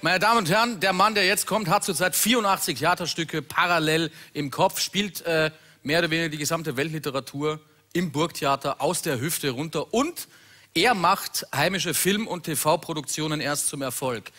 Meine Damen und Herren, der Mann, der jetzt kommt, hat zurzeit 84 Theaterstücke parallel im Kopf, spielt äh, mehr oder weniger die gesamte Weltliteratur im Burgtheater aus der Hüfte runter und er macht heimische Film- und TV-Produktionen erst zum Erfolg.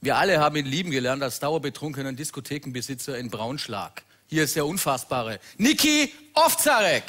Wir alle haben ihn lieben gelernt als dauerbetrunkenen Diskothekenbesitzer in Braunschlag. Hier ist der unfassbare Niki Ovzarek.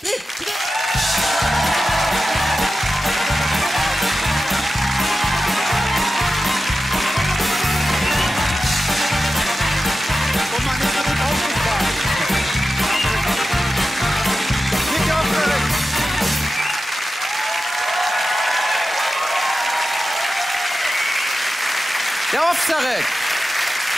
Der.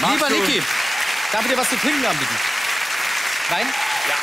Magst Lieber du- Niki, darf ich dir was zu trinken anbieten? Wein? Ja.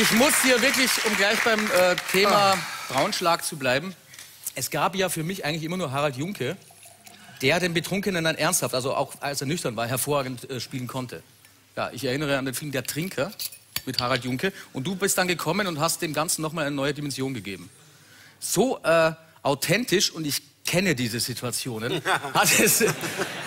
Ich muss hier wirklich, um gleich beim äh, Thema Braunschlag zu bleiben, es gab ja für mich eigentlich immer nur Harald Junke, der den Betrunkenen dann ernsthaft, also auch als er nüchtern war, hervorragend äh, spielen konnte. Ja, ich erinnere an den Film Der Trinker mit Harald Junke und du bist dann gekommen und hast dem Ganzen nochmal eine neue Dimension gegeben. So äh, authentisch und ich kenne diese Situationen, hat es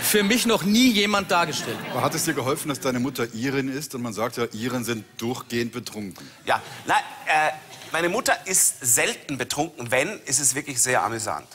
für mich noch nie jemand dargestellt. Aber hat es dir geholfen, dass deine Mutter Irin ist? Und man sagt ja, Iren sind durchgehend betrunken. Ja, na, äh, meine Mutter ist selten betrunken. Wenn, ist es wirklich sehr amüsant.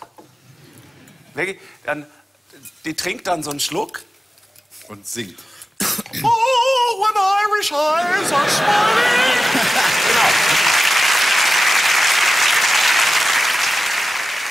Wirklich, dann, die trinkt dann so einen Schluck. Und singt. Oh, when Irish eyes are smiling. genau.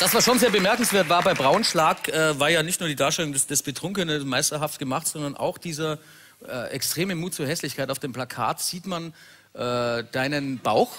Das, was schon sehr bemerkenswert war bei Braunschlag, äh, war ja nicht nur die Darstellung des, des Betrunkenen meisterhaft gemacht, sondern auch dieser äh, extreme Mut zur Hässlichkeit. Auf dem Plakat sieht man äh, deinen Bauch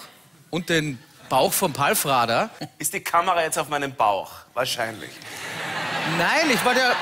und den Bauch vom Palfrader. Ist die Kamera jetzt auf meinem Bauch? Wahrscheinlich. Nein, ich war der...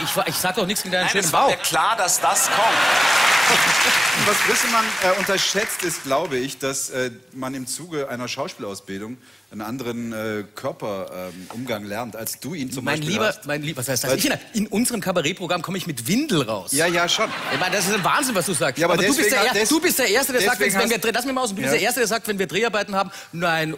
Ich, war, ich sag doch nichts gegen deinen Nein, schönen es war Bauch. mir klar, dass das kommt. Was Grissemann äh, unterschätzt ist, glaube ich, dass äh, man im Zuge einer Schauspielausbildung einen anderen äh, Körperumgang lernt, als du ihn zum Mein Beispiel lieber, hast. mein lieber, was heißt das? Ich, in unserem Kabarettprogramm komme ich mit Windel raus. Ja, ja, schon. Ich meine, das ist ein Wahnsinn, was du sagst. Ja, aber du, bist der, Er- des- du bist der Erste, der sagt, wenn, wir, lass mich mal aus, du bist Ja. der Erste, der sagt, wenn wir Dreharbeiten haben, nein,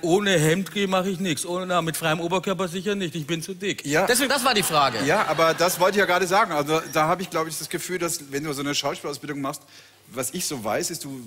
ohne Hemd mache ich nichts. Ohne, na, mit freiem Oberkörper sicher nicht, ich bin zu dick. Ja. Deswegen, das war die Frage. Ja, aber das wollte ich ja gerade sagen. Also da habe ich, glaube ich, das Gefühl, dass wenn du so eine Schauspielausbildung machst, was ich so weiß, ist, du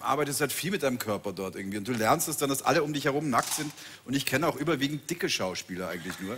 arbeitest halt viel mit deinem Körper dort irgendwie. Und du lernst es dann, dass alle um dich herum nackt sind. Und ich kenne auch überwiegend dicke Schauspieler eigentlich nur.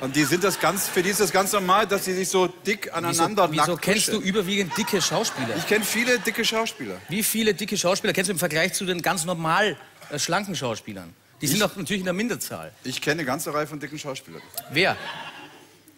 Und die sind das ganz, für die ist das ganz normal, dass sie sich so dick Wieso, aneinander wieso nackt kennst du kuscheln. überwiegend dicke Schauspieler? Ich kenne viele dicke Schauspieler. Wie viele dicke Schauspieler kennst du im Vergleich zu den ganz normal äh, schlanken Schauspielern? Die sind doch natürlich in der Minderzahl. Ich kenne eine ganze Reihe von dicken Schauspielern. Wer?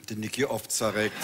Den Niki Ovzarek.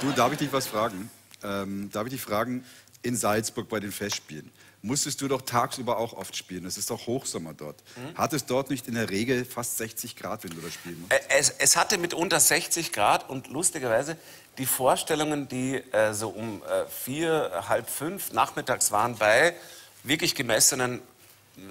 du, darf ich dich was fragen? Ähm, darf ich dich fragen, in Salzburg bei den Festspielen, musstest du doch tagsüber auch oft spielen. Es ist doch Hochsommer dort. Hat es dort nicht in der Regel fast 60 Grad, wenn du da spielen musst? Es, es hatte mitunter 60 Grad und lustigerweise die Vorstellungen, die äh, so um äh, vier, halb fünf nachmittags waren bei wirklich gemessenen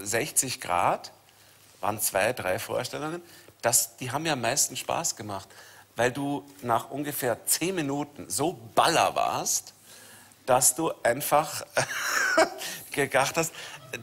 60 Grad, waren zwei, drei Vorstellungen, das, die haben mir am meisten Spaß gemacht, weil du nach ungefähr zehn Minuten so baller warst, dass du einfach gedacht hast,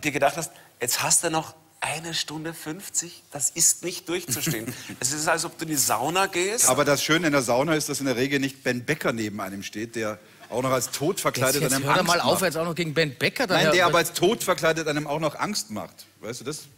dir gedacht hast, jetzt hast du noch eine Stunde 50, das ist nicht durchzustehen. es ist, als ob du in die Sauna gehst. Aber das Schöne in der Sauna ist, dass in der Regel nicht Ben Becker neben einem steht, der auch noch als Jetzt, verkleidet jetzt einem hör Angst mal auf, macht. jetzt auch noch gegen Ben Becker. Nein, der aber als Tod verkleidet einem auch noch Angst macht. Weißt du das?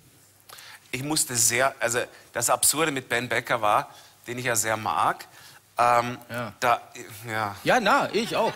ich musste sehr, also das Absurde mit Ben Becker war, den ich ja sehr mag. Ähm, Ja. Da, ja. Ja, na, ich auch.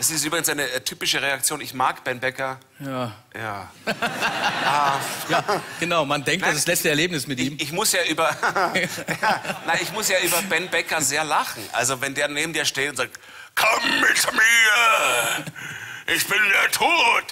Es ist übrigens eine äh, typische Reaktion. Ich mag Ben Becker. Ja. Ja. ja, genau. Man denkt, das Nein, ist das letzte Erlebnis mit ihm. Ich, ich muss ja über, ja, nein, ich muss ja über Ben Becker sehr lachen. Also wenn der neben dir steht und sagt, komm mit mir, ich bin der Tod.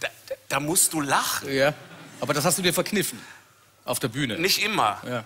Da, da, da musst du lachen. Ja. Aber das hast du dir verkniffen. Auf der Bühne. Nicht immer. Ja.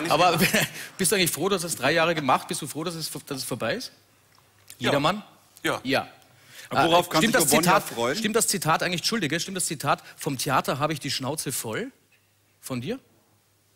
Nicht Aber bist du eigentlich froh, dass es drei Jahre gemacht? Bist du froh, dass es, dass es vorbei ist? Jedermann? Ja. Ja. Aber worauf Äh, kann stimmt sich das Zitat, freuen? Stimmt das Zitat eigentlich, Entschuldige, stimmt das Zitat, vom Theater habe ich die Schnauze voll? Von dir?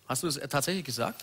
Hast du das tatsächlich gesagt?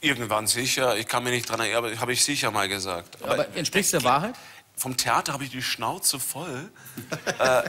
Irgendwann sicher. Ich kann mich nicht dran erinnern, aber habe ich sicher mal gesagt. Aber entspricht es der Wahrheit? Vom Theater habe ich die Schnauze voll. äh,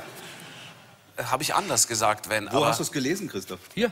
habe ich anders gesagt, wenn. Wo aber hast du es gelesen, Christoph? Hier.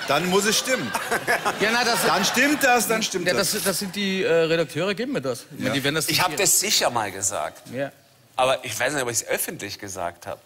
dann muss es stimmen. Ja, na, das, Dann stimmt das, dann stimmt ja, das. das, das sind die äh, Redakteure, geben mir das. Ich meine, Die das Ich habe das sicher mal gesagt. Ja. Aber ich weiß nicht, ob ich es öffentlich gesagt habe.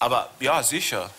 Aber ja, sicher.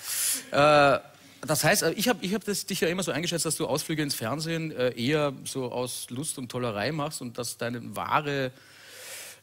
Äh, das heißt, äh, ich habe ich hab das dich ja immer so eingeschätzt, dass du Ausflüge ins Fernsehen äh, eher so aus Lust und Tollerei machst und dass deine wahre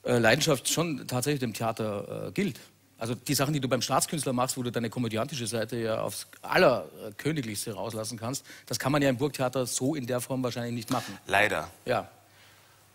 äh, Leidenschaft schon tatsächlich dem Theater äh, gilt. Also die Sachen, die du beim Staatskünstler machst, wo du deine komödiantische Seite ja aufs allerköniglichste rauslassen kannst, das kann man ja im Burgtheater so in der Form wahrscheinlich nicht machen. Leider. Ja.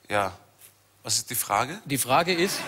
Ja. Was ist die Frage? Die Frage ist,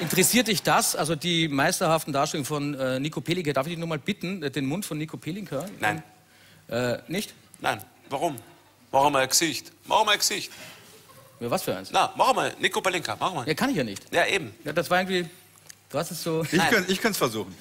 interessiert dich das, also die meisterhaften Darstellungen von äh, Nico Pelinka? Darf ich dich nur mal bitten, äh, den Mund von Nico Pelinka? Nein. Äh, nicht? Nein. Warum? Machen wir ein Gesicht. Machen wir ein Gesicht. Ja, was für eins? Na, machen wir. Nico Balinka, machen wir. Ja, kann ich ja nicht. Ja, eben. Ja, das war irgendwie, du hast es so... Ich könnte es versuchen.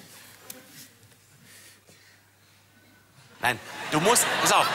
Nein, du musst. Pass auf.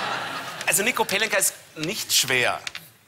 Also Nico Pelenka ist nicht schwer.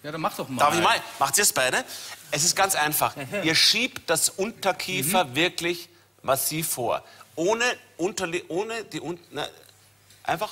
Ja, dann mach doch mal. Darf ich mal? Macht ihr es beide? Es ist ganz einfach. Ihr schiebt das Unterkiefer wirklich massiv vor. Ohne, Unterli ohne die Un na, Einfach.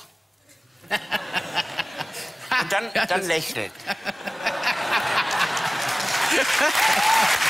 Und dann, dann lächelt.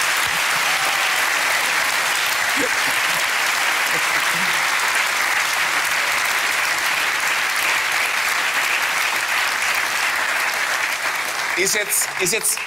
Ist jetzt, ist jetzt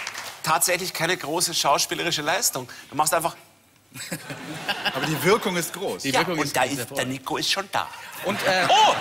tatsächlich keine große schauspielerische Leistung. Du machst einfach. Aber die Wirkung ist groß. Die Ja, Wirkung und da ist ist der Nico ist schon da. Und äh, Oh,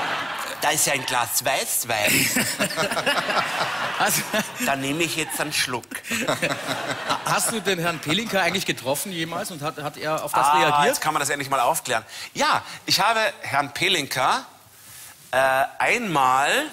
da ist ja ein Glas Weißwein. hast, Da nehme ich jetzt einen Schluck. hast du den Herrn Pelinka eigentlich getroffen jemals und hat, hat er auf das ah, reagiert? jetzt kann man das endlich mal aufklären. Ja, ich habe Herrn Pelinka äh, einmal,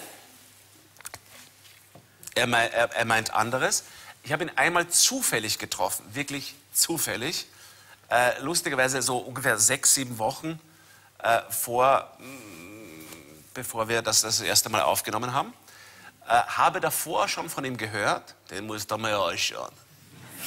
er, mei- er, er meint anderes, ich habe ihn einmal zufällig getroffen, wirklich zufällig. Äh, lustigerweise so ungefähr sechs, sieben Wochen äh, vor, mh, bevor wir das das erste Mal aufgenommen haben. Äh, habe davor schon von ihm gehört, den musst du mal anschauen.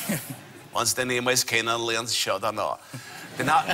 Wenn du den jemals kennenlernst, schau dann an. Ha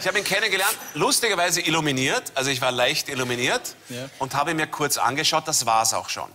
ich habe ihn kennengelernt, lustigerweise illuminiert, also ich war leicht illuminiert Ja. und habe ihn mir kurz angeschaut, das war es auch schon.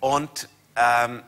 Und ähm,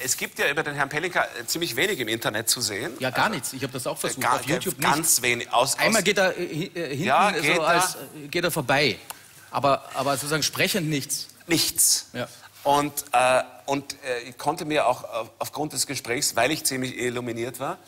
es gibt ja über den Herrn Pelinka äh, ziemlich wenig im Internet zu sehen. Ja, gar nichts. Ich habe das auch versucht. Gar, auf YouTube nicht. ganz wenig. Aus, aus, Einmal geht er äh, hi- äh, hinten Ja, so geht als, äh, geht er vorbei. Aber, aber sozusagen sprechend nichts. nichts. Ja. Und, äh, und äh, ich konnte mir auch auf- aufgrund des Gesprächs, weil ich ziemlich illuminiert war,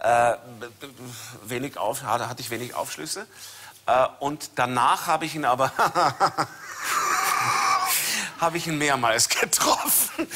äh, wenig auf, hatte ich wenig Aufschlüsse. Äh, und danach habe ich ihn aber habe ich ihn mehrmals getroffen.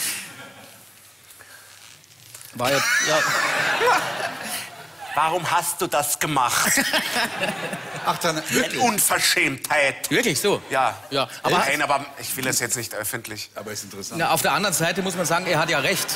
War ja, ja, Warum hast du das gemacht? Ach, dann Eine wirklich. Unverschämtheit. wirklich so. Ja. Ja, aber- Nein, aber ich will das jetzt nicht öffentlich. Aber ist interessant. Na, auf der anderen Seite muss man sagen, er hat ja recht.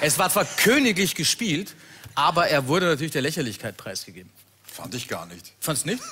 Es war zwar königlich gespielt, aber er wurde natürlich der Lächerlichkeit preisgegeben. Fand ich gar nicht. Fandst du nicht?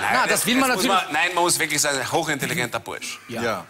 Nein, Na, das will man natürlich- nein, man muss wirklich sagen, ein hochintelligenter Bursch. Ja.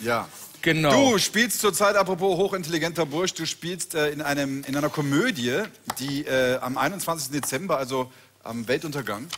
Ja. Genau. Du spielst zurzeit, apropos hochintelligenter Bursch, du spielst äh, in, einem, in einer Komödie, die äh, am 21. Dezember, also am Weltuntergang,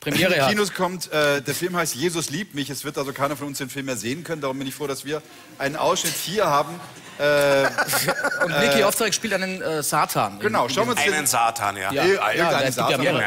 Premiere in hat. Kinos kommt. Äh, der Film heißt Jesus liebt mich. Es wird also keiner von uns den Film mehr sehen können. Darum bin ich froh, dass wir einen Ausschnitt hier haben. Und Niki Auftrag spielt einen äh, Satan. Genau, schauen wir uns Einen den, Satan, ja. Ja. Ja, ja Satan an.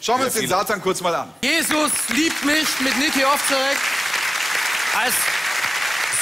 Schauen wir uns den Satan kurz mal an. Jesus liebt mich mit Niki Ovzarek als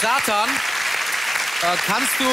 Satan. Äh, kannst du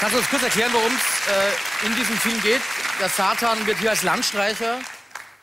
kannst du uns kurz erklären, worum es äh, in diesem Film geht? Der Satan wird hier als Landstreicher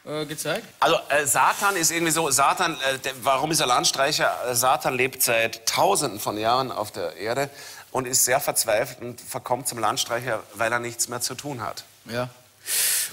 äh, gezeigt. Also äh, Satan ist irgendwie so, Satan, äh, der, warum ist er Landstreicher? Äh, Satan lebt seit tausenden von Jahren auf der Erde und ist sehr verzweifelt und verkommt zum Landstreicher, weil er nichts mehr zu tun hat. Ja.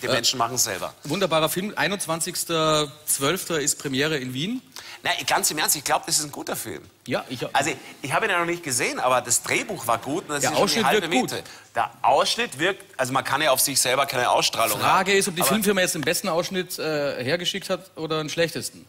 Die Menschen machen es selber. Wunderbarer Film. 21.12. ist Premiere in Wien. Na, ganz im Ernst, ich glaube, das ist ein guter Film. Ja, ich Also, ich habe ihn ja noch nicht gesehen, aber das Drehbuch war gut. Und das Der ist schon Ausschnitt die halbe wirkt gut. Miete. Der Ausschnitt wirkt, also man kann ja auf sich selber keine Ausstrahlung Frage haben. ist, ob die Filmfirma jetzt den besten Ausschnitt äh, hergeschickt hat oder den schlechtesten.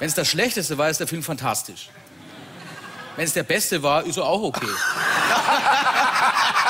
Wenn es der schlechteste war, ist der Film fantastisch. Wenn es der beste war, ist er auch okay.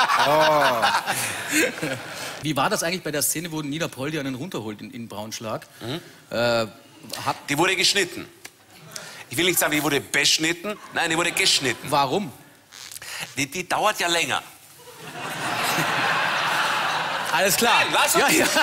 Wie war das eigentlich bei der Szene, wo Nina Poldi einen runterholt in, in Braunschlag? Äh, hat, Die wurde geschnitten. Ich will nicht sagen, die wurde beschnitten, nein, die wurde geschnitten. Warum? Die, die dauert ja länger. Alles klar. Nein, lass uns, ja, ja.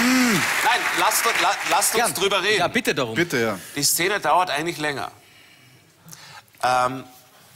Nein, lasst, la, lasst uns Gern. drüber reden. Ja, bitte darum. Bitte, ja. Die Szene dauert eigentlich länger. Ähm,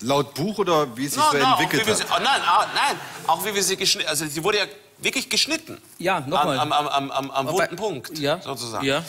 Laut Buch oder wie es sich no, so no, entwickelt wir sie, hat? oh, nein, ah, nein, auch wie wir sie geschnitten, also sie wurde ja wirklich geschnitten. Ja, nochmal. Am, am, am, am, am wunden Punkt, ja, sozusagen. Ja.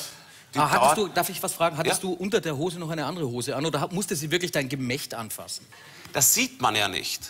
Ah, hattest du, darf ich was fragen? Hattest Ja. du unter der Hose noch eine andere Hose an oder musste sie wirklich dein Gemächt anfassen? Das sieht man ja nicht.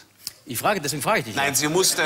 Ich frage, deswegen frage ich dich. Nein, ja. sie musste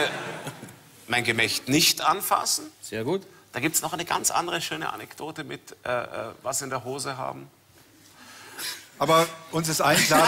mein Gemächt nicht anfassen. Sehr gut. Da gibt es noch eine ganz andere schöne Anekdote mit, äh, äh, was in der Hose haben. Aber uns ist allen klar,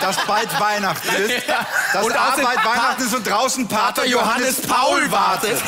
dass, dass bald Weihnachten ist. Dass Und A, außerdem bald Pa- Weihnachten ist und draußen Pater Johannes Paul wartet.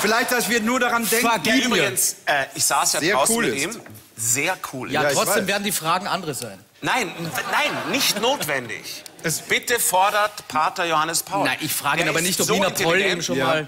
Vielleicht, dass wir nur daran denken. Ja, übrigens, äh, ich saß ja Sehr draußen cool mit ist. ihm. Sehr cool. Ja, Ja, trotzdem werden die Fragen andere sein. Nein, nein, nicht notwendig. Es- Bitte fordert Pater Johannes Paul. Nein, ich frage ihn Der aber nicht, ob so Wiener Poll ihm schon Ja. mal.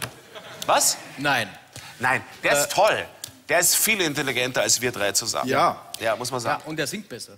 Was? Nein. Nein, der ist toll. Der ist viel intelligenter als wir drei zusammen. Ja. Ja, muss man Ja, sagen. und er singt besser.